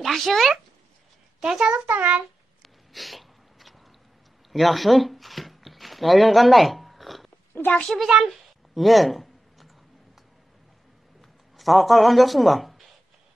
Жақсы? Денсаулықтанар. Жақсы? Әйін қандай? Жақсы бізем. Не? Сау қалған жоқсың ба?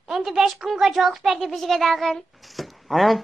Енді 5 күнге жоқ берді бізге дағын. Анан,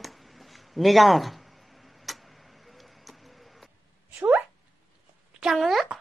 не жаңалық? Шу? Жаңалық?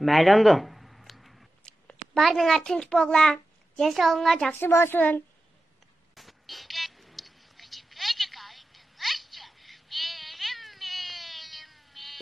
Мәлімді. Бардыңа тынч болла. Денсаулығыңа жақсы болсын.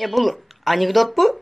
Е, бұл анекдот бұл?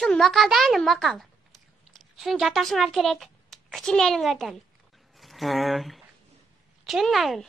Шун мақалда әні мақал. Шун жатасыңар керек. Кішінеліңерден. Ә, Шын әйін.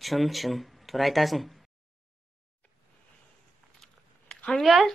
чын, чын. Тура айтасың. Хангел?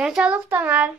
Жақсыбы? Денсаулықтаңар.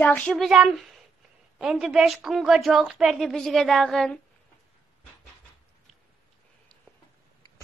Жақсы бізем. Енді 5 күнге жолық берді бізге дағын.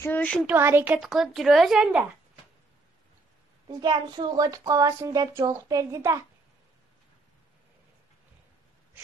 Şu үшін ту hareket қылып жүрөз енді. Бізден суға өтіп қаласын деп жолық берді да.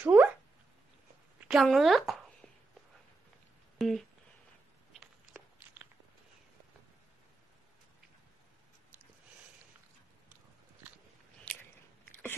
Шу? Жаңылық?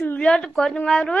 suyulardı kadınları.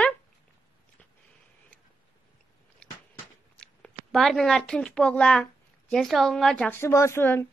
Barınlar tınç boğla. Cesi olunlar caksı bolsun.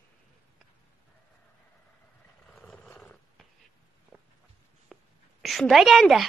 Şunday dendi.